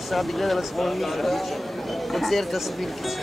do 11 sati, gledala smo Mira, koncerta sa Bilkicom.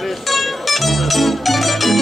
对。